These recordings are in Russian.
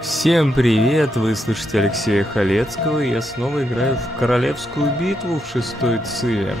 Всем привет! Вы слышите Алексея Халецкого, и я снова играю в Королевскую битву в шестой циве,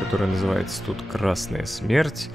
которая называется тут Красная Смерть,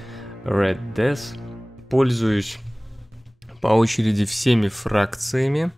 Red Death. Пользуюсь по очереди всеми фракциями.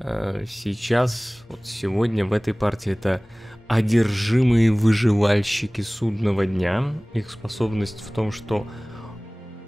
Э, сейчас, вот сегодня в этой партии это одержимые выживальщики судного дня. Их способность в том, что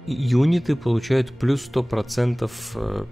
юниты получают плюс 100% э,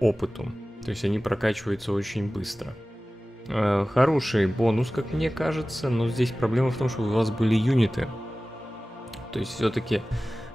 опыту. То есть они прокачиваются очень быстро. Э, хороший бонус, как мне кажется, но здесь проблема в том, что у вас были юниты. То есть все-таки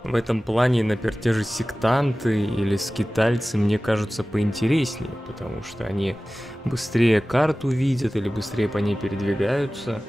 в этом плане, например, те же сектанты или скитальцы мне кажутся поинтереснее, потому что они быстрее карту видят или быстрее по ней передвигаются.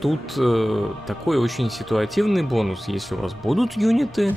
Тут э, такой очень ситуативный бонус, если у вас будут юниты,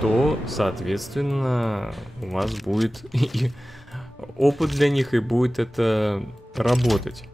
то, соответственно, у вас будет и опыт для них, и будет это работать.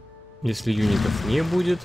Если юнитов не будет,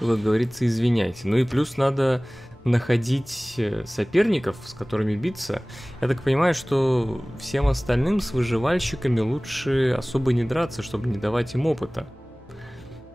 то, как говорится, извиняйте. Ну и плюс надо находить э, соперников, с которыми биться. Я так понимаю, что всем остальным с выживальщиками лучше особо не драться, чтобы не давать им опыта.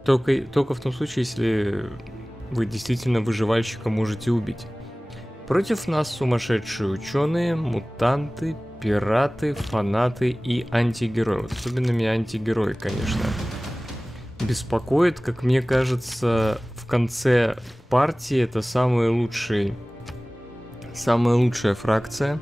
Только, только в том случае, если вы действительно выживальщика можете убить. Против нас сумасшедшие ученые, мутанты, пираты, фанаты и антигерои. Вот особенно меня антигерои, конечно, беспокоит. Как мне кажется, в конце партии это самый лучший, самая лучшая фракция.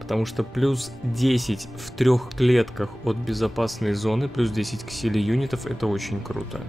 Потому что плюс 10 в трех клетках от безопасной зоны, плюс 10 к силе юнитов, это очень круто.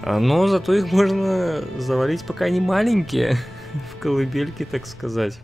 А, но зато их можно завалить, пока они маленькие в колыбельке, так сказать.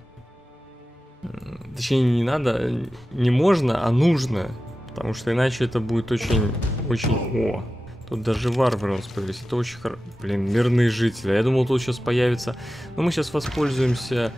Точнее, не надо, не можно, а нужно. Потому что иначе это будет очень, очень... О, тут даже варвары у нас появились. Это очень хорошо. Блин, мирные жители. Я думал, тут сейчас появится... Но мы сейчас воспользуемся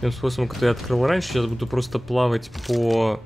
тем способом, который я открыл раньше. Сейчас буду просто плавать по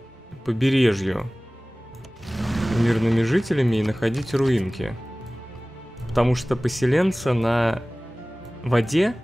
побережью мирными жителями и находить руинки. Потому что поселенца на воде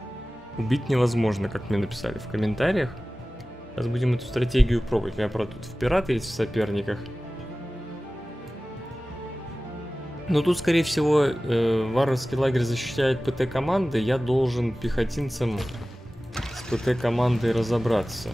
убить невозможно, как мне написали в комментариях. Сейчас будем эту стратегию пробовать. У меня, правда, тут в пираты есть в соперниках. Но тут, скорее всего, э, варварский лагерь защищает ПТ-команды. Я должен пехотинцам с ПТ-командой разобраться.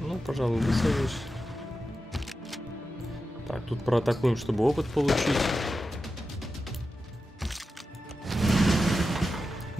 Ну, пожалуй, высажусь. Так, тут проатакуем, чтобы опыт получить.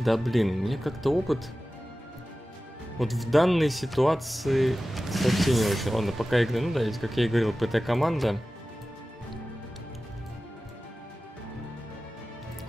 Да блин, мне как-то опыт вот в данной ситуации совсем не очень. Ладно, пока игры, ну да, ведь как я и говорил, ПТ-команда.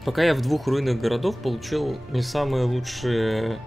Пока я в двух руинах городов получил не самые лучшие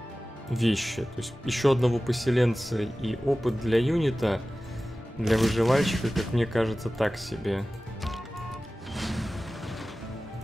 вещи. То есть еще одного поселенца и опыт для юнита, для выживальщика, как мне кажется, так себе.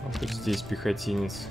А вот здесь пехотинец.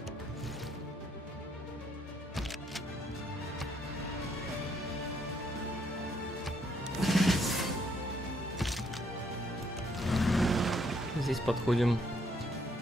Подходим,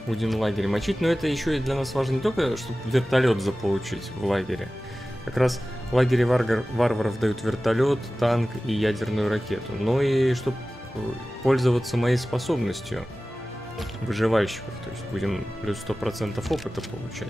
будем лагерь мочить. Но это еще и для нас важно не только, чтобы вертолет заполучить в лагере. Как раз в лагере варгар, варваров дают вертолет, танк и ядерную ракету. Но и чтобы э, пользоваться моей способностью выживальщиков. То есть будем плюс 100% опыта получать.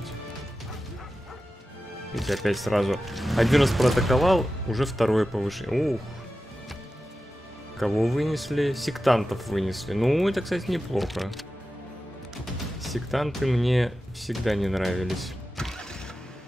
Видите, опять сразу один раз протаковал, уже второе повышение. Ух, Кого вынесли? Сектантов вынесли. Ну, это, кстати, неплохо. Сектанты мне всегда не нравились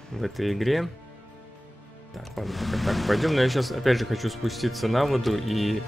в этой игре. Так, ладно, так пойдем. Но я сейчас, опять же, хочу спуститься на воду и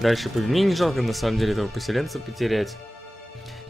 дальше... Мне не жалко, на самом деле, этого поселенца потерять.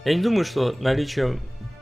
Я не думаю, что наличие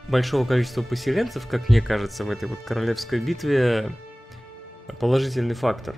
большого количества поселенцев, как мне кажется, в этой вот королевской битве положительный фактор.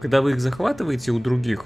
Когда вы их захватываете у других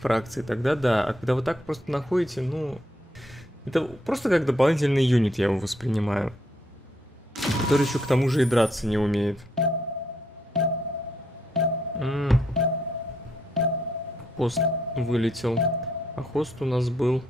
фракций, тогда да. А когда вы так просто находите, ну... Это просто как дополнительный юнит я его воспринимаю. Который еще к тому же и драться не умеет. М -м. Хост вылетел. А хост у нас был...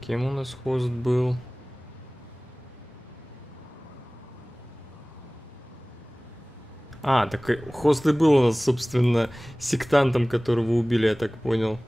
Кем у нас хост был? А, так хост и был у нас, собственно, сектантом, которого убили, я так понял.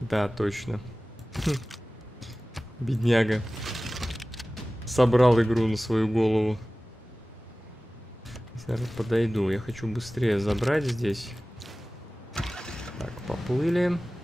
Да, точно. Бедняга. Собрал игру на свою голову. Наверное, подойду. Я хочу быстрее забрать здесь. Так, поплыли. Наверное,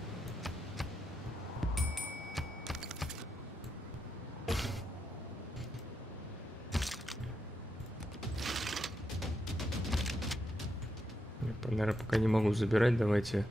пока не могу забирать. Давайте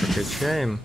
прокачаем.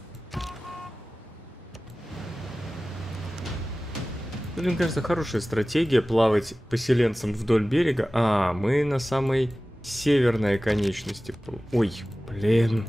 Блин, кажется, хорошая стратегия плавать поселенцам вдоль берега. А, мы на самой северной конечности. Ой, блин.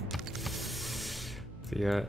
Я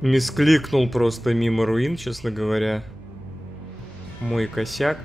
мискликнул просто мимо руин, честно говоря. Мой косяк.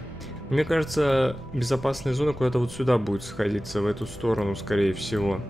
Мне кажется, безопасная зона куда-то вот сюда будет сходиться, в эту сторону, скорее всего.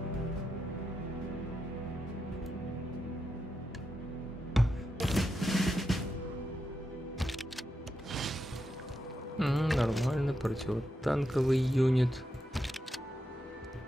Противотанковый юнит.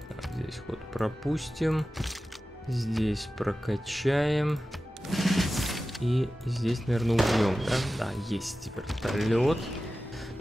Так, здесь ход пропустим. Здесь прокачаем. И здесь, наверное, убьем, да? Да, есть вертолет.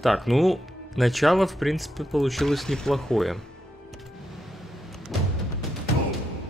Так, ну, начало, в принципе, получилось неплохое.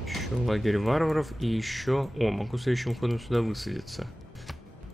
Еще лагерь варваров и еще... О, могу следующим ходом сюда высадиться.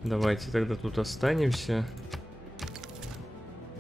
Давайте тогда тут останемся.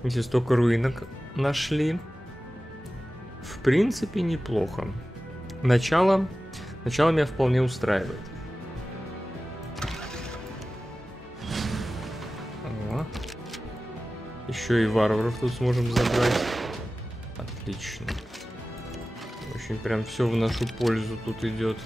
Здесь столько руинок нашли. В принципе, неплохо. Начало, начало меня вполне устраивает. О. Еще и варваров тут сможем забрать. Отлично. Очень прям все в нашу пользу тут идет.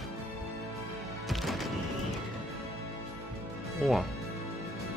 О,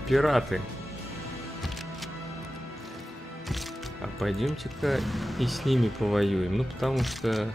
пираты. Пойдемте-ка и с ними повоюем. Ну, потому что...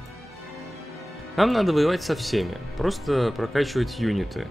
Нам надо воевать со всеми. Просто прокачивать юниты.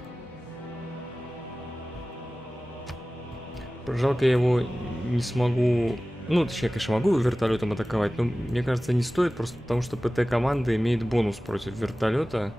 Жалко, я его не смогу... Ну, точнее, конечно, могу вертолетом атаковать, но мне кажется, не стоит, просто потому что ПТ-команда имеет бонус против вертолета.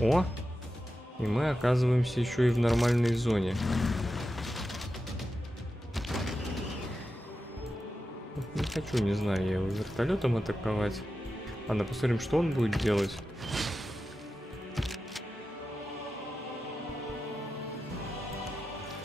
О! И мы оказываемся еще и в нормальной зоне. Хочу, не знаю, я его вертолетом атаковать. Ладно, посмотрим, что он будет делать.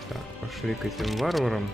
Так, пошли к этим варварам.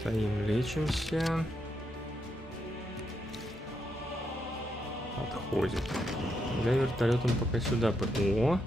Стоим, лечимся. Отходит. Я вертолетом пока сюда... О!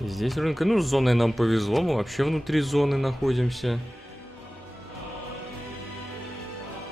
И здесь рынка. Ну, с зоной нам повезло. Мы вообще внутри зоны находимся.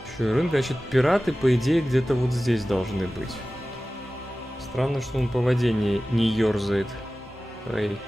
Еще рынка. Значит, пираты, по идее, где-то вот здесь должны быть. Странно, что он по воде не, не ерзает. Эй.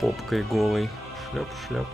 Попкой голой. Шлеп-шлеп.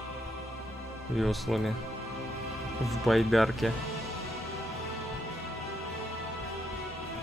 Веслами. В байдарке.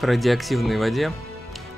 В радиоактивной воде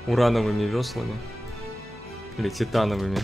урановыми веслами. Или титановыми.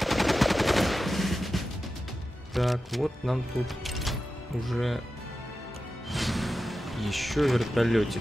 Так, вот нам тут уже еще вертолетик.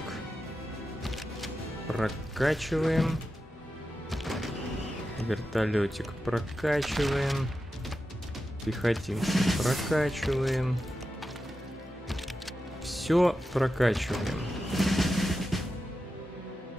Прокачиваем. Вертолетик прокачиваем. Пехотинцы прокачиваем. Все прокачиваем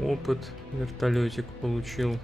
опыт вертолетик получил.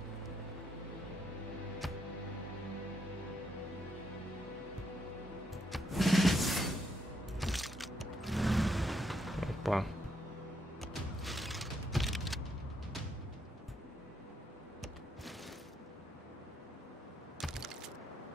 Опа.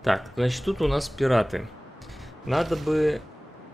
Так, значит, тут у нас пираты. Надо бы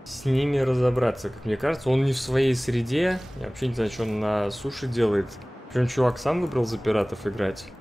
с ними разобраться, как мне кажется. Он не в своей среде. Я вообще не знаю, что он на суше делает. Причем чувак сам выбрал за пиратов играть.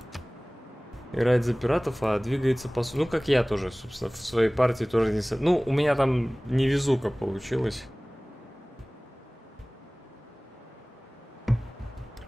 Играет за пиратов, а двигается по... Ну, как я тоже, собственно, в своей партии тоже не... Ну, у меня там невезука получилось.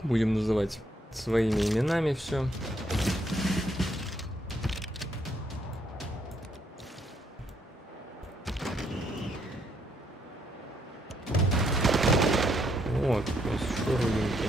Будем называть. своими именами все. Вот, у нас еще рудинки.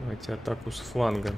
Давайте атаку с фланга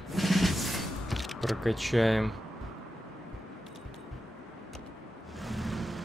прокачаем.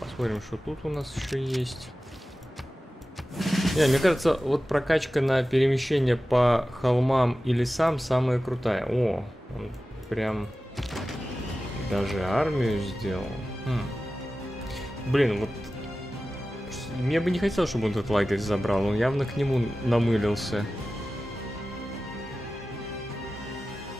Посмотрим, что тут у нас еще есть. Не, мне кажется, вот прокачка на перемещение по холмам и лесам самая крутая. О, он прям даже армию сделал. Хм. Блин, вот мне бы не хотелось, чтобы он этот лагерь забрал. Он явно к нему намылился.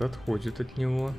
Отходит от него.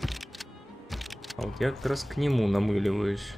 А вот я как раз к нему намыливаюсь.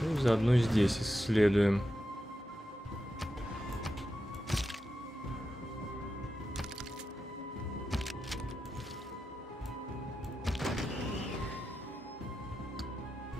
Ну, заодно здесь исследуем.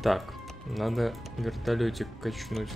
Так, надо вертолетик качнуть.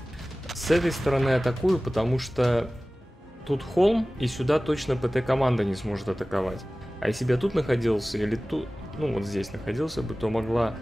С этой стороны атакую, потому что тут холм, и сюда точно ПТ-команда не сможет атаковать. А если бы я тут находился, или тут, ну вот здесь находился бы, то могла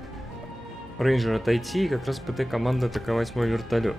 рейнджер отойти и как раз ПТ-команда атаковать мой вертолет.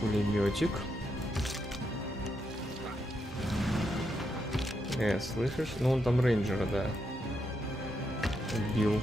Пулеметик. Э, слышишь? Ну он там рейнджера, да. Убил.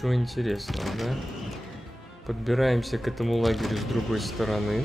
Ничего интересного, да? Подбираемся к этому лагерю с другой стороны.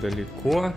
Далеко.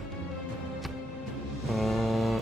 А...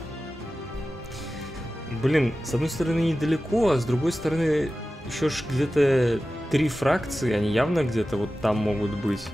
Блин, с одной стороны недалеко, а с другой стороны еще ж где-то три фракции, они явно где-то вот там могут быть.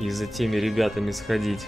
И за теми ребятами сходить.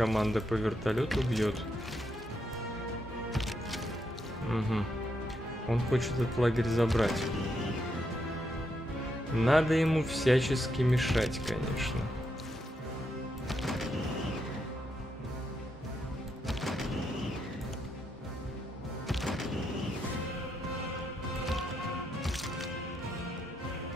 ПТ-команда по вертолету бьет. Угу. Он хочет этот лагерь забрать. Надо ему всячески мешать, конечно.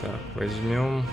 Так, возьмем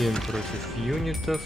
7 против юнитов.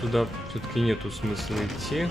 Туда все-таки нету смысла идти.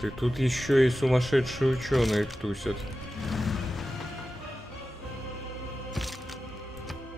Ты, тут еще и сумасшедшие ученые тусят.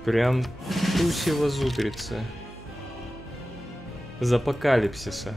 Прям тусево зубрица. Запокалипсиса.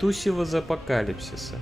Тусево запокалипсиса.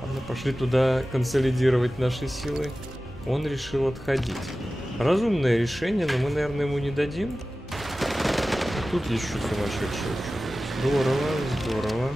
Ладно, пошли туда консолидировать наши силы. Он решил отходить. Разумное решение, но мы, наверное, ему не дадим. Тут еще сумасшедший ученый. Здорово, здорово.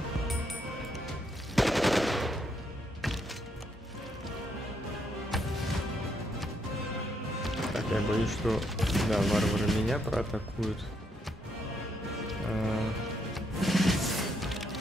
Боюсь, что... Да, варвары меня проатакуют. А...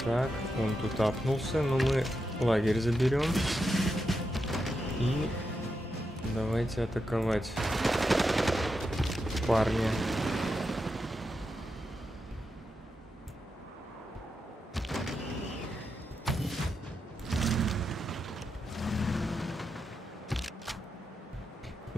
Так, он тут апнулся, но мы лагерь заберем. И давайте атаковать. парни.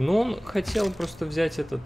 Ну, он хотел просто взять этот...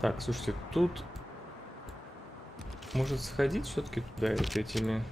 Так, слушайте, тут... Может сходить все-таки туда вот этими...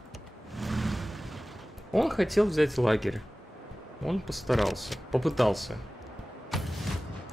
Он хотел взять лагерь. Он постарался. Попытался.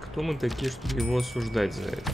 Кто мы такие, чтобы его осуждать за это?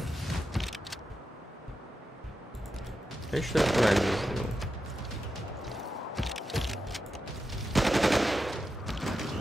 Я считаю, правильно сделал.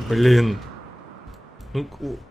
Блин. Ну,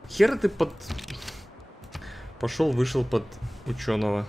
хер ты под... Пошел, вышел под ученого.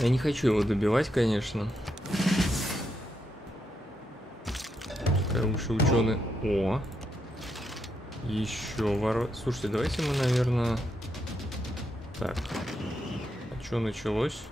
Я не хочу его добивать, конечно. Лучше ученый. О! Еще ворот. Слушайте, давайте мы, наверное... Так. А что началось?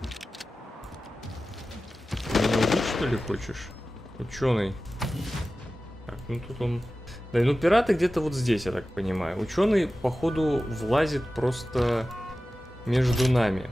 Меня убить, что ли, хочешь? Ученый. Так, ну тут он... Да, ну пираты где-то вот здесь, я так понимаю. Ученый, походу, влазит просто между нами.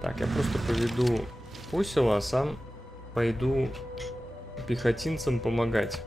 Так, я просто поведу Посела, а сам пойду пехотинцам помогать.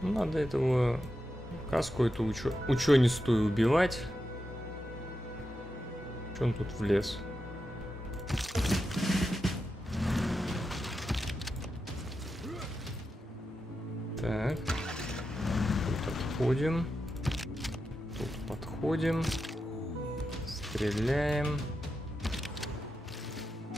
Ну, надо этого Каску эту учё... учёнистую убивать. Че он тут влез? Так. Тут отходим. Тут подходим. Стреляем.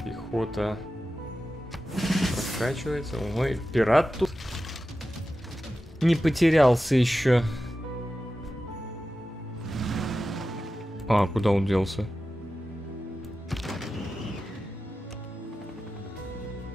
Пехота прокачивается. Ой, пират тут не потерялся еще. А, куда он делся?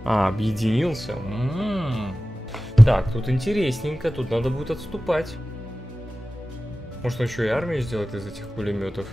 А, объединился? М -м -м. Так, тут интересненько, тут надо будет отступать. Может, еще и армию сделать из этих пулеметов?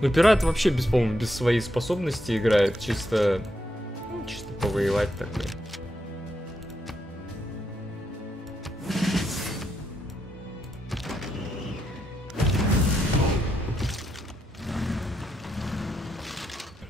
Ну, пират вообще без, по без своей способности играет, чисто... Ну, чисто повоевать такой.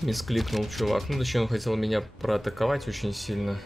Мискликнул чувак. Ну, зачем он хотел меня проатаковать очень сильно.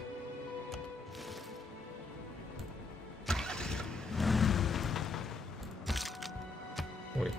Ой.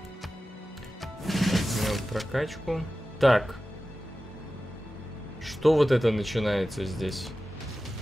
Возьмем прокачку. Так. Что вот это начинается здесь?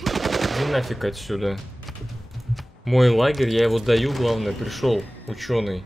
Иди нафиг отсюда. Мой лагерь, я его даю, главное, пришел ученый.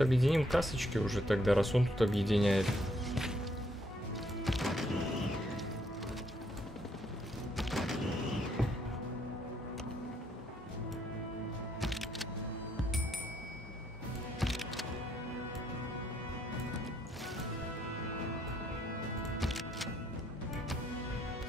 Объединим касочки уже тогда, раз он тут объединяет.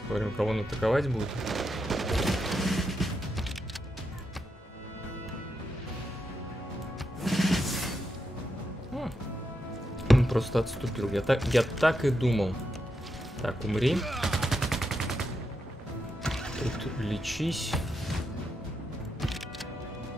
Смотрим, кого он атаковать будет. Просто отступил. Я так, я так и думал. Так, умри. Тут лечись.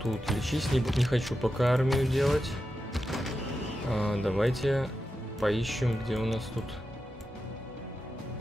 Тут лечись. Не, не хочу пока армию делать. А, давайте поищем, где у нас тут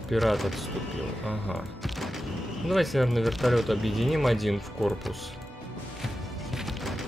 пират отступил. Ага. Ну, давайте, наверное, вертолет объединим один в корпус.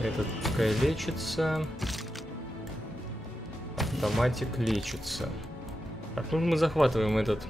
Этот пускай лечится автоматик лечится. Так, ну мы захватываем этот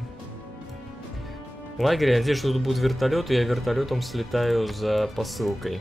лагерь. Я надеюсь, что тут будет вертолет, и я вертолетом слетаю за посылкой.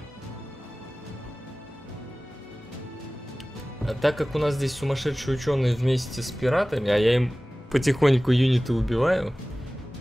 А так как у нас здесь сумасшедшие ученые вместе с пиратами, а я им потихоньку юниты убиваю,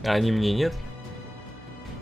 а они мне нет.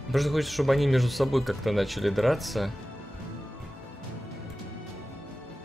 Просто хочется, чтобы они между собой как-то начали драться.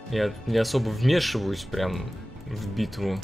Я не особо вмешиваюсь прям в битву.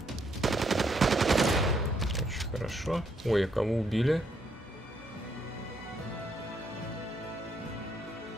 Очень хорошо. Ой, а кого убили?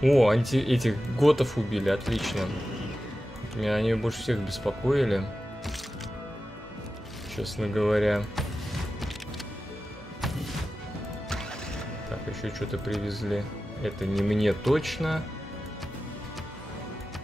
О, анти этих готов убили, отлично. Меня они больше всех беспокоили. Честно говоря. Так, еще что-то привезли. Это не мне точно.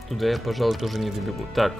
Туда я, пожалуй, тоже не добегу. Так.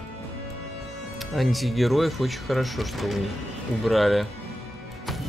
Антигероев очень хорошо, что убрали.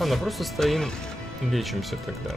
Ладно, просто стоим, лечимся тогда.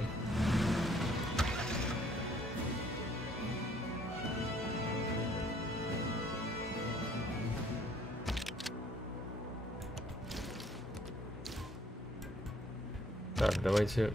Так, давайте...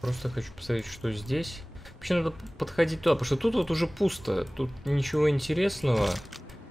Просто хочу посмотреть, что здесь. Вообще надо подходить туда, потому что тут вот уже пусто. Тут ничего интересного.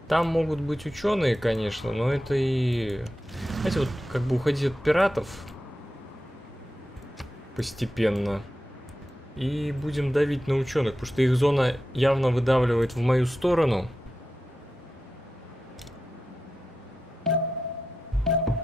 Там могут быть ученые, конечно, но это и... Знаете, вот как бы уходить от пиратов постепенно. И будем давить на ученых, потому что их зона явно выдавливает в мою сторону.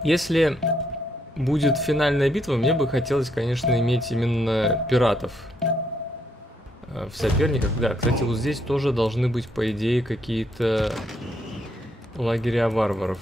Если будет финальная битва, мне бы хотелось, конечно, иметь именно пиратов э, в соперниках. Да, кстати, вот здесь тоже должны быть, по идее, какие-то лагеря варваров.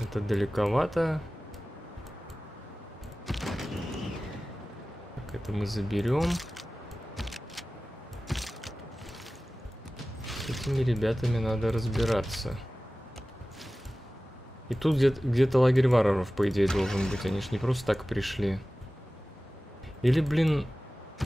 Это далековато. Так, это мы заберем. С этими ребятами надо разбираться. И тут где-то где, лагерь варваров, по идее, должен быть. Они ж не просто так пришли. Или, блин,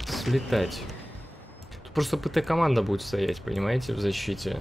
слетать. Тут просто ПТ-команда будет стоять, понимаете, в защите.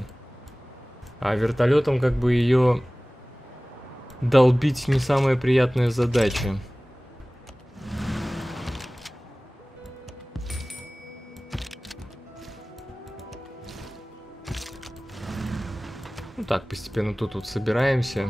А вертолетом как бы ее долбить не самая приятная задача. Ну так, постепенно тут вот собираемся.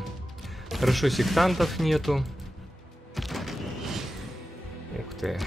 Хорошо, сектантов нету. Ух ты.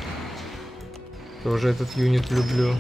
Тоже этот юнит люблю.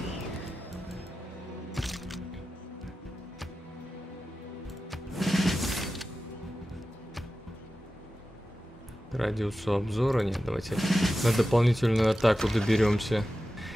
Радиусу обзора нет. Давайте на дополнительную атаку доберемся.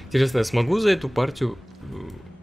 Интересно, я смогу за эту партию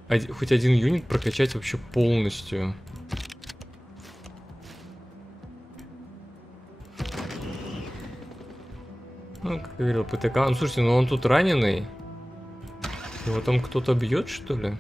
э, хоть один юнит прокачать вообще полностью? Ну, как я говорил, ПТК. Ну, слушайте, ну он тут раненый. Его там кто-то бьет, что ли?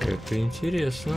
Это интересно.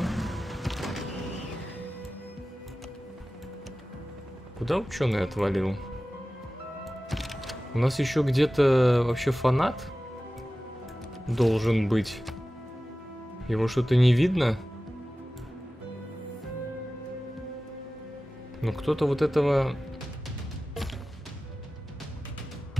Куда ученый отвалил? У нас еще где-то вообще фанат должен быть. Его что-то не видно? Ну кто-то вот этого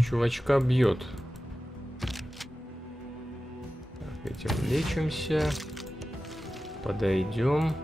чувачка бьет. Так, этим лечимся. Подойдем.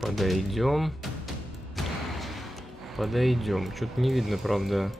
Подойдем. Подойдем. Что-то не видно, правда.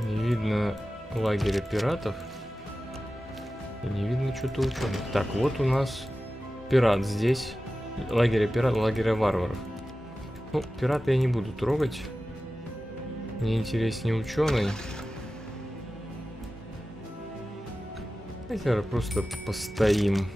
Не видно лагеря пиратов. И не видно что-то ученых. Так, вот у нас пират здесь. Лагеря пират, лагеря варваров. Ну, пираты я не буду трогать. Мне интереснее ученый. Давайте просто постоим.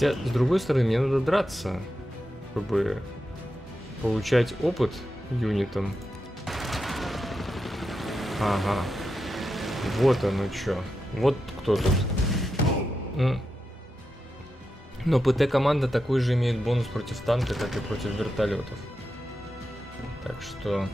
Хотя, с другой стороны, мне надо драться, чтобы получать опыт юнитом. Ага. Вот оно что. Вот кто тут. Но ПТ-команда такой же имеет бонус против танка, как и против вертолетов. Так что...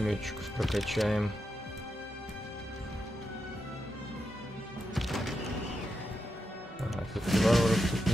Пулеметчиков прокачаем.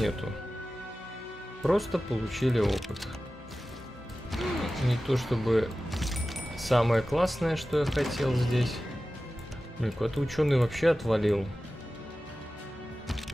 нету. Просто получили опыт. Не то чтобы самое классное, что я хотел здесь. Блин, куда-то ученый вообще отвалил.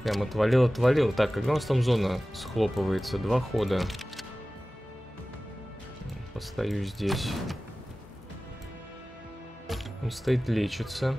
Прям отвалил, отвалил. Так, когда у нас там зона схлопывается? Два хода. Постою здесь. Стоит, лечится.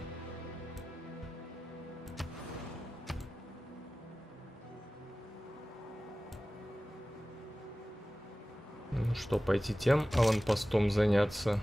Ну что, пойти тем аванпостом заняться?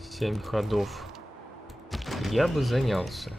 Семь ходов. Я бы занялся.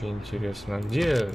Очень интересно. А где...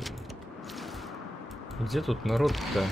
Где тут народ-то?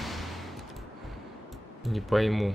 Не пойму.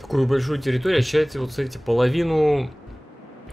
Такую большую территорию, ощущаете, вот смотрите, половину...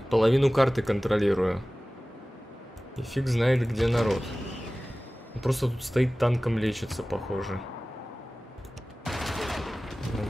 Половину карты контролирую. И фиг знает, где народ. просто тут стоит танком лечится, похоже.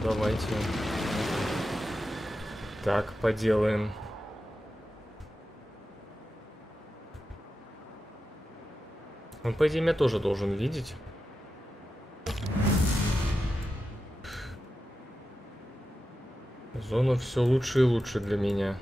Давайте. Так, поделаем. Он, по идее, меня тоже должен видеть. Зона все лучше и лучше для меня.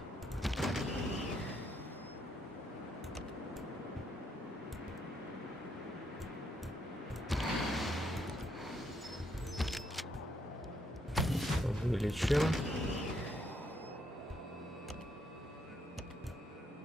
Вылечим.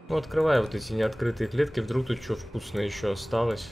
Ну, открываю вот эти неоткрытые клетки, вдруг тут что вкусное еще осталось.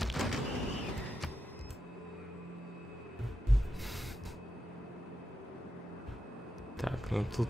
Ну тут...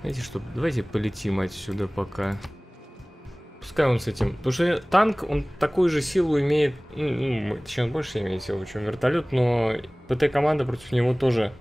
Знаете что, давайте полетим отсюда пока. Пускай он с этим... Потому что танк, он такую же силу имеет... Ну, точнее, он больше имеет силу, чем вертолет, но ПТ-команда против него тоже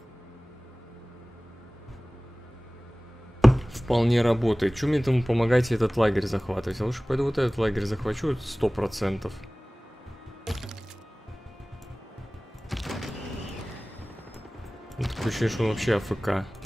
вполне работает. Чем ему помогать этот лагерь захватывать? Я лучше пойду вот этот лагерь захвачу, сто процентов. Такое ощущение, что он вообще АФК.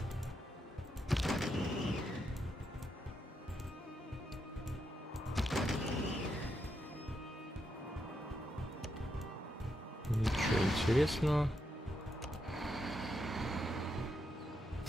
Интересного.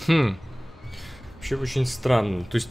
Хм. Вообще очень странно. То есть,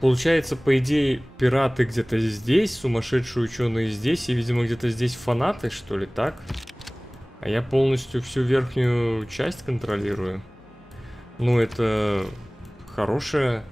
получается, по идее, пираты где-то здесь, сумасшедшие ученые здесь, и, видимо, где-то здесь фанаты, что ли? Так. А я полностью всю верхнюю часть контролирую. Ну, это хорошая...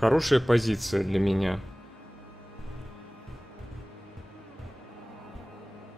Хорошая позиция для меня.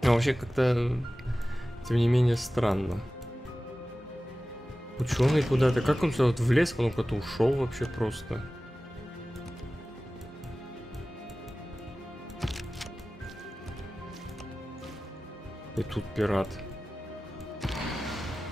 Но вообще как-то, тем не менее, странно. Ученый куда-то. Как он сюда вот влез, он куда-то ушел вообще просто. И тут пират.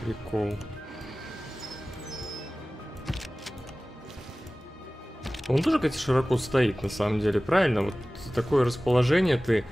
Прикол. Он тоже, кстати, широко стоит, на самом деле, правильно? Вот такое расположение ты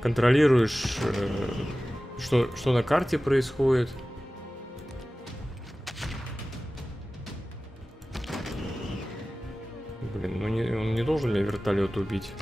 контролируешь, э, что, что на карте происходит. Блин, ну не, он не должен меня вертолет убить.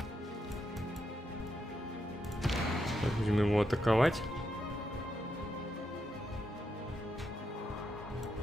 Будем его атаковать.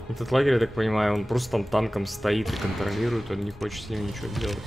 Этот лагерь, я так понимаю, он просто там танком стоит и контролирует, он не хочет с ним ничего делать.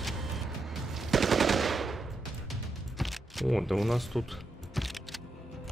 О, да у нас тут,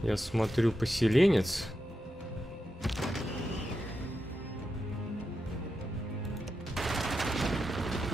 я смотрю, поселенец.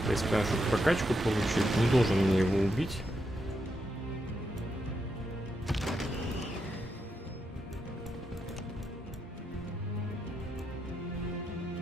Если я прокачку получить, не должен мне его убить.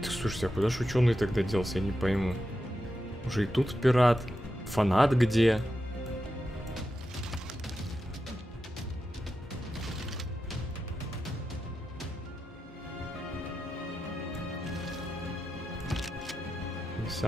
Слушайте, а куда же ученый тогда делся, я не пойму. Уже и тут пират. Фанат где?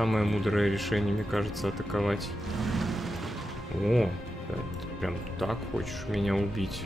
Самое мудрое решение, мне кажется, атаковать. О, ты прям так хочешь меня убить.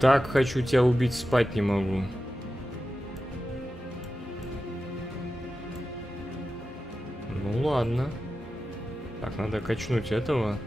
Так хочу тебя убить, спать не могу. ладно. Так, надо качнуть этого.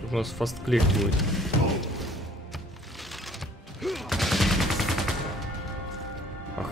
Тут у нас фастклик будет.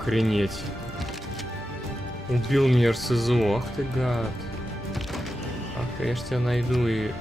Охренеть. Убил меня РСЗО. Ах ты гад. Ах, я ж тебя найду и...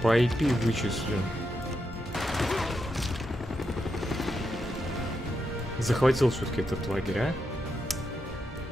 По IP вычислю. Захватил все-таки этот лагерь, а?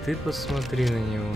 Ты посмотри на него.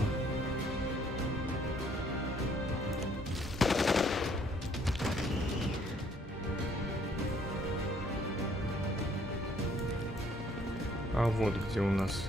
Вот где у нас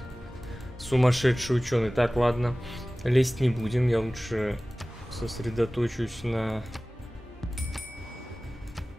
сумасшедший ученый. Так, ладно, лезть не будем. Я лучше сосредоточусь на...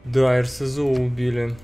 Да, РСЗО убили.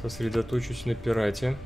Сосредоточусь на пирате.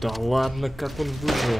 Да ладно, как он выжил.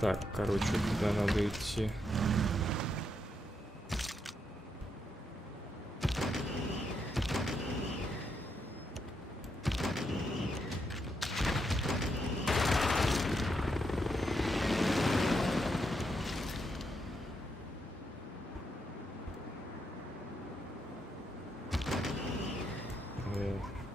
Так, короче, куда надо идти?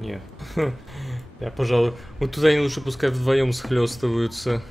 Не. Я, пожалуй... Вот туда они лучше пускай вдвоем схлестываются.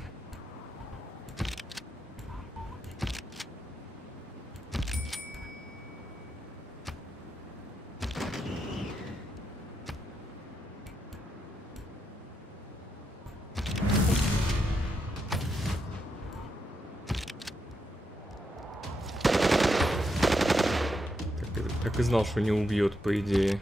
Так и знал, что не убьет, по идее.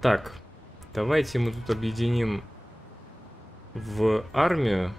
Так, давайте мы тут объединим в армию.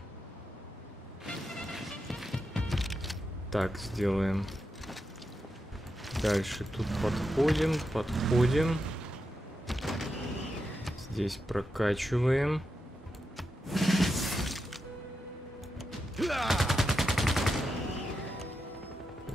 Так, сделаем. Дальше тут подходим, подходим. Здесь прокачиваем.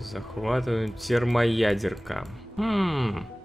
Захватываем термоядерка. Хм.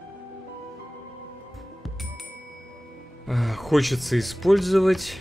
Хочется использовать.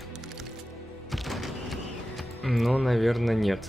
Но, наверное, нет.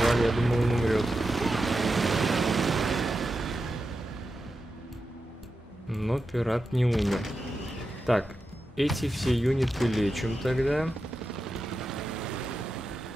Жаль, я думал, умрет. Но пират не умер. Так, эти все юниты лечим тогда.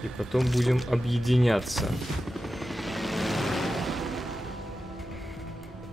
И потом будем объединяться.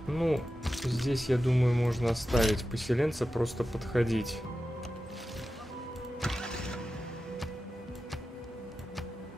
Ну, здесь, я думаю, можно оставить поселенца, просто подходить.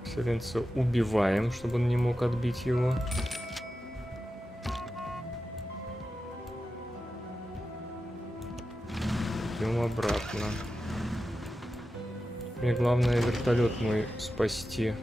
Поселенца убиваем, чтобы он не мог отбить его. Идем обратно. Мне главное вертолет мой спасти.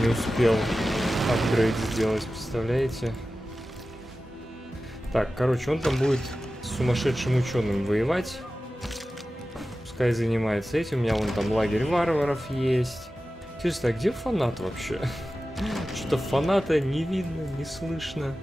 Не успел апгрейд сделать, представляете? Так, короче, он там будет с сумасшедшим ученым воевать. Пускай занимается этим. У меня вон там лагерь варваров есть. Интересно, а где фанат вообще? Что-то фаната не видно, не слышно.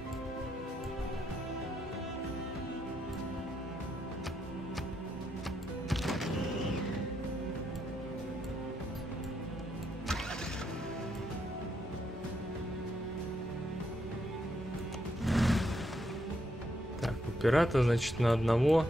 Так, у пирата, значит, на одного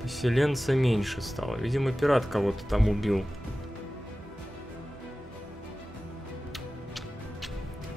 поселенца меньше стало. Видимо, пират кого-то там убил.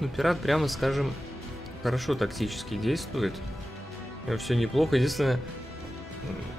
Ну, пират, прямо скажем, хорошо тактически действует. Все неплохо. Единственное,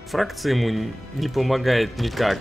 фракция ему не помогает никак.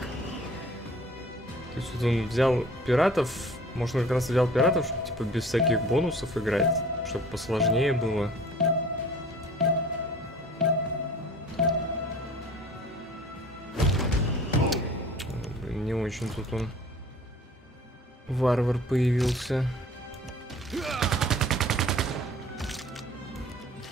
То есть вот он взял пиратов, может он как раз взял пиратов, чтобы типа без всяких бонусов играть, чтобы посложнее было. Не очень тут он варвар появился.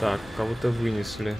Так, кого-то вынесли.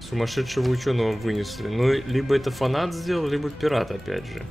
Сумасшедшего ученого вынесли. Ну, либо это фанат сделал, либо пират, опять же.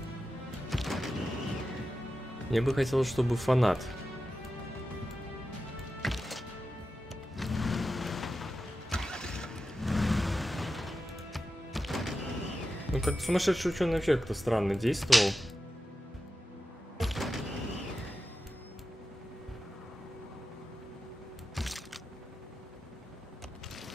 Мне бы хотелось, чтобы фанат как сумасшедший ученый вообще как-то странно действовал.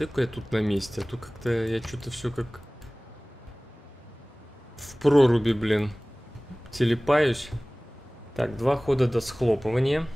Постой-ка я тут на месте, а то как-то я что-то все как в проруби, блин, телепаюсь. Так, два хода до схлопывания.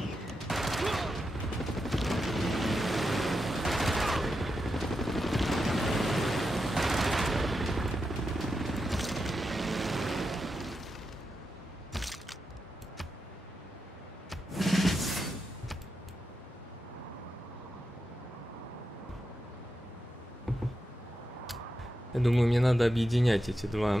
Я думаю, мне надо объединять эти два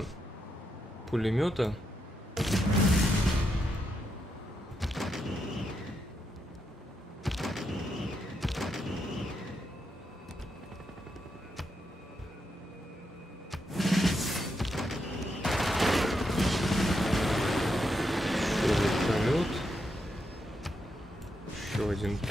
пулемета.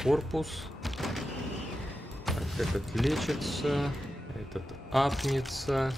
Корпус. Так, этот лечится. Этот апнется.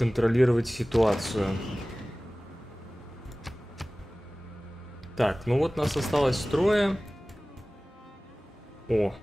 Контролировать ситуацию? Так, ну вот нас осталось трое. О.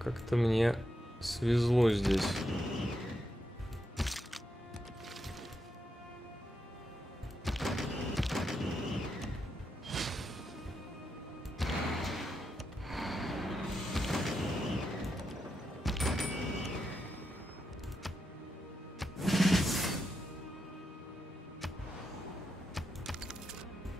Как-то мне свезло здесь.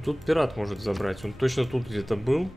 Тут пират может забрать. Он точно тут где-то был.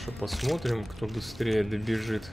Что посмотрим, кто быстрее добежит.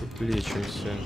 Тут лечимся.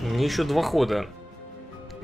Мне еще два хода.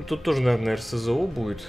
Тут тоже, наверное, РСЗО будет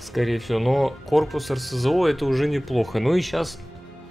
скорее всего. Но корпус РСЗО это уже неплохо. Ну и сейчас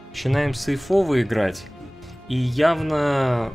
начинаем сейфово играть. И явно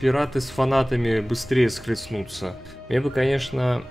пираты с фанатами быстрее схлестнутся. Мне бы, конечно,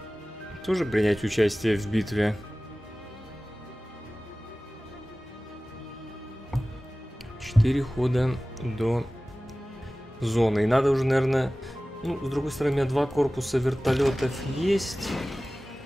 тоже принять участие в битве. Четыре хода до зоны. И надо уже, наверное... Ну, с другой стороны, у меня два корпуса вертолетов есть.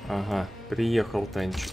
Ага, приехал танчик.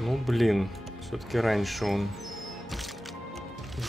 Ну, блин, все-таки раньше он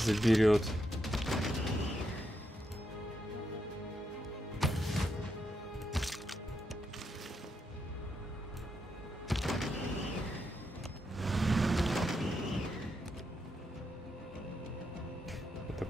заберет.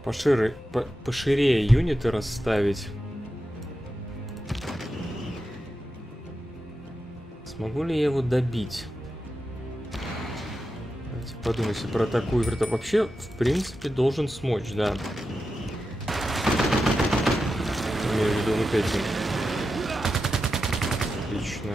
Пошире, по, поширее юниты расставить. Смогу ли я его добить? Давайте подумаем, если про атакую вертолет. Вообще, в принципе, должен смочь, да. Имею в виду вот этим. Отлично.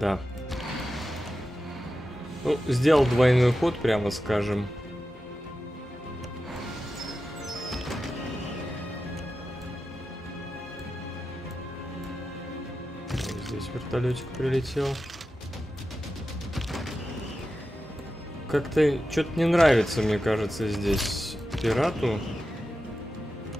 Да. Ну, сделал двойной ход, прямо скажем. Вертолетик прилетел. Как-то что-то не нравится, мне кажется, здесь пирату.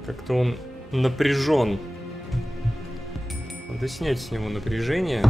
Как-то он напряжен. Надо снять с него напряжение.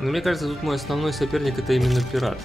Но мне кажется, тут мой основной соперник это именно пират.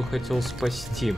Роту хотел спасти.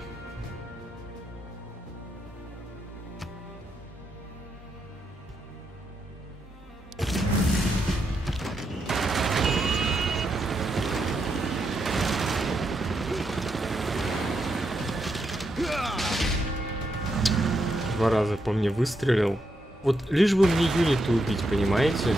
Два раза по мне выстрелил. Вот лишь бы мне юнита убить, понимаете?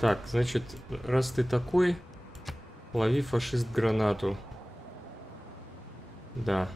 Так, значит, раз ты такой, Лови фашист гранату. Да.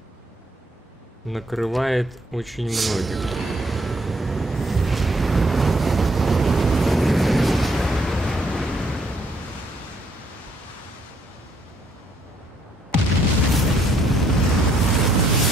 Накрывает очень многих.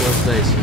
Наслаждайся.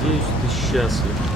Надеюсь, ты счастлив.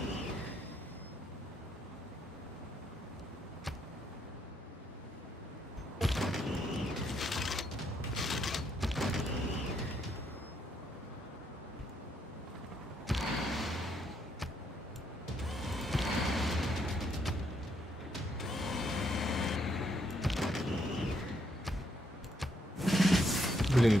Блин,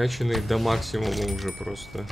вертолеты прокачанные до максимума уже просто.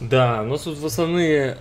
Да, у нас тут основные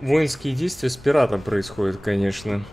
воинские действия с пиратом происходят, конечно.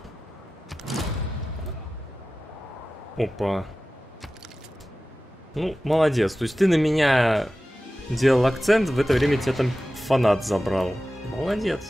Опа. Ну, молодец. То есть ты на меня делал акцент, в это время тебя там фанат забрал. Молодец.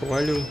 Хвалю.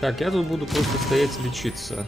Так, я тут буду просто стоять лечиться.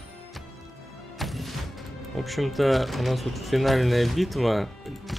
В общем-то, у нас тут финальная битва.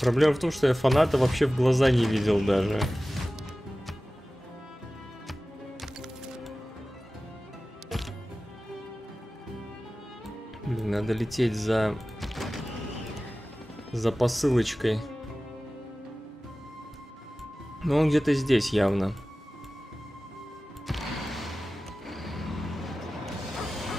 Проблема в том, что я фаната вообще в глаза не видел даже. Надо лететь за... За посылочкой. Ну, он где-то здесь явно.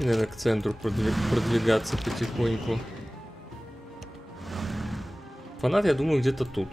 Давайте, наверное, к центру продвиг продвигаться потихоньку. Фанат, я думаю, где-то тут.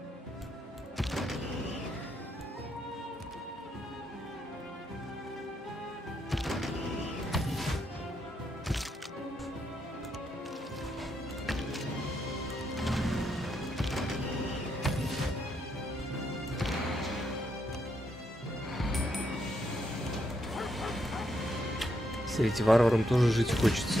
Смотрите, варварам тоже жить хочется.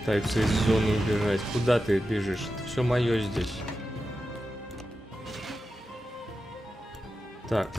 Пытаются из зоны убежать. Куда ты бежишь? Это все мое здесь. Так.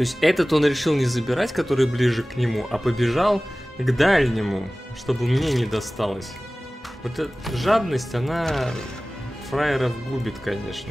То есть этот он решил не забирать, который ближе к нему, а побежал к дальнему, чтобы мне не досталось. Вот эта жадность, она фраеров губит, конечно.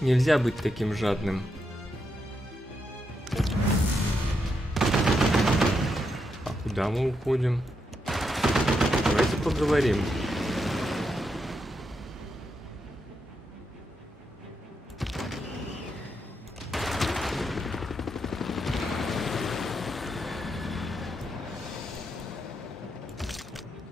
Нельзя быть таким жадным. А куда мы уходим? Давайте поговорим.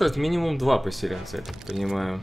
Как минимум два поселенца, я так понимаю.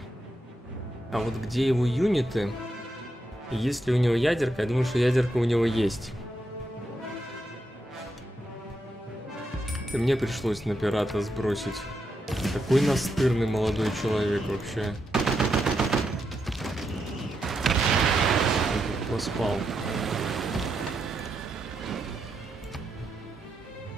А вот где его юниты? Есть ли у него ядерка? Я думаю, что ядерка у него есть. И мне пришлось на пирата сбросить. Такой настырный молодой человек вообще. Поспал.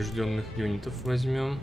Поврежденных юнитов возьмем.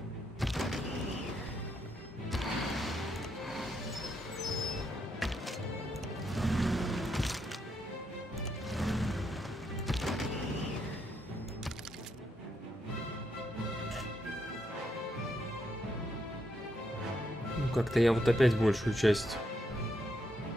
Ну, как-то я вот опять большую часть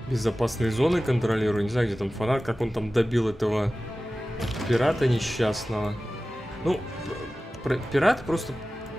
безопасной зоны контролирую. Не знаю, где там фанат, как он там добил этого пирата несчастного. Ну, пират просто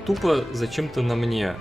тупо зачем-то на мне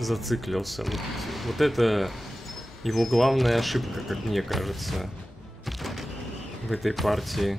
зациклился. Вот, вот это его главная ошибка, как мне кажется, в этой партии.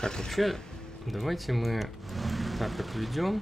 Так, вообще, давайте мы так отведем.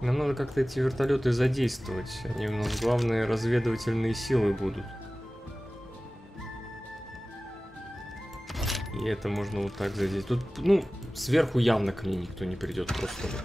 Нам надо как-то эти вертолеты задействовать. Они у нас главные разведывательные силы будут. И это можно вот так задеть. Тут, ну, сверху явно ко мне никто не придет. Просто вот.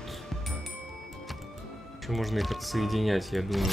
Еще можно их отсоединять, я думаю.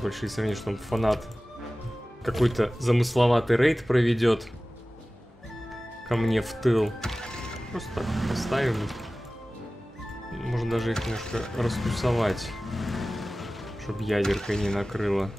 Большие сомнения, что он фанат какой-то замысловатый рейд проведет ко мне в тыл. Просто так поставим. Можно даже их немножко раскусовать, чтобы ядеркой не накрыло.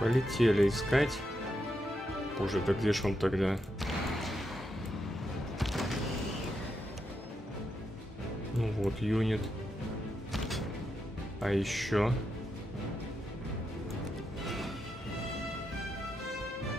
Полетели искать. Боже, да где ж он тогда? Ну вот, юнит. А еще...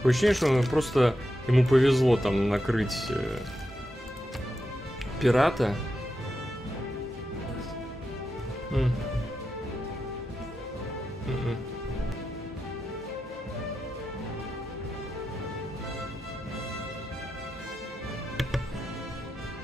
Ощущение, что он просто ему повезло там накрыть э, пирата.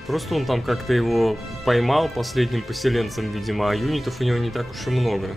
Просто он там как-то его поймал последним поселенцем, видимо, а юнитов у него не так уж и много.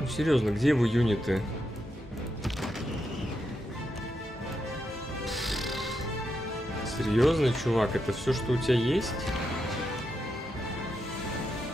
Ну серьезно, где его юниты? Серьезно, чувак, это все, что у тебя есть?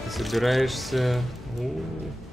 Ты собираешься... У -у -у.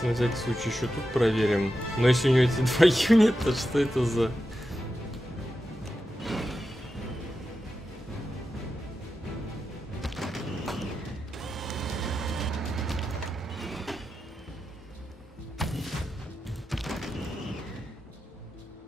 Давайте на всякий случай еще тут проверим. Но если у него эти два юнита, что это за...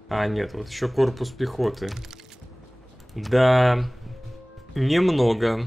А, нет, вот еще корпус пехоты. Да, немного.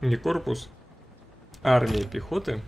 Не корпус, армии пехоты.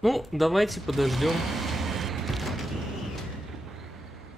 Ну, давайте подождем.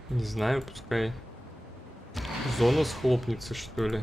Не знаю, пускай зона схлопнется, что ли.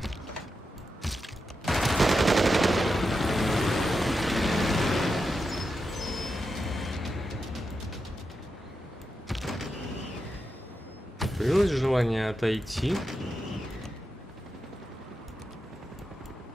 Появилось желание отойти.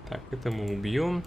Так, это мы убьем.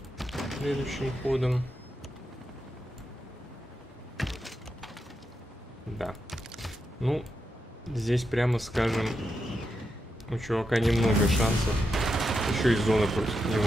Следующим ходом. Да. Ну, здесь прямо скажем, у чувака немного шансов. Еще и зона против него.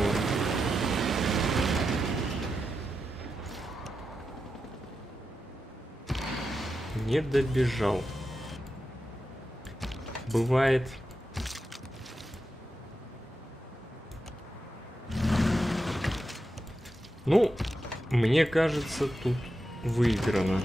Не добежал. Бывает. Ну, мне кажется, тут выиграно.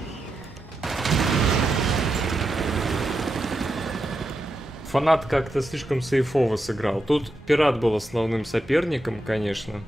Фанат как-то слишком сейфово сыграл. Тут пират был основным соперником, конечно.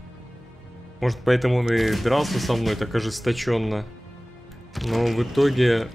Может, поэтому он и дрался со мной так ожесточенно. Но в итоге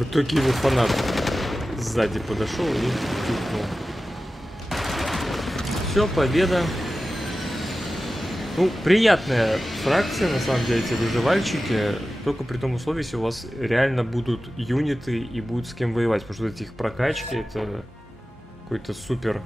В итоге его фанат сзади подошел и тюкнул. Все, победа. Ну, приятная фракция, на самом деле, эти выживальщики. Только при том условии, если у вас реально будут юниты и будет с кем воевать. Потому что эти их прокачки, это какой-то супер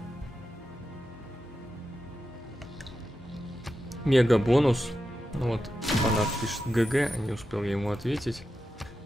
мега бонус. Ну вот, фанат пишет ГГ, не успел я ему ответить.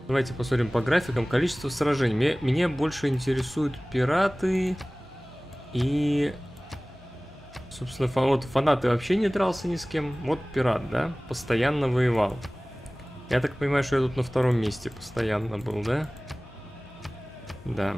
Давайте посмотрим по графикам. Количество сражений. Мне, меня больше интересуют пираты и... Собственно, фа вот фанаты вообще не дрался ни с кем. Вот пират, да? Постоянно воевал. Я так понимаю, что я тут на втором месте постоянно был, да? Да.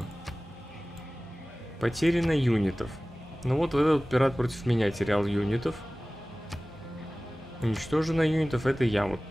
Потеряно юнитов. Ну вот этот пират против меня терял юнитов. Уничтожено юнитов, это я вот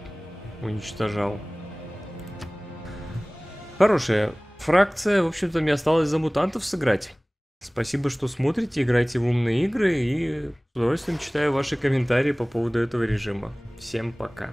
уничтожал. Хорошая фракция. В общем-то, мне осталось за мутантов сыграть. Спасибо, что смотрите, играйте в умные игры и с удовольствием читаю ваши комментарии по поводу этого режима. Всем пока.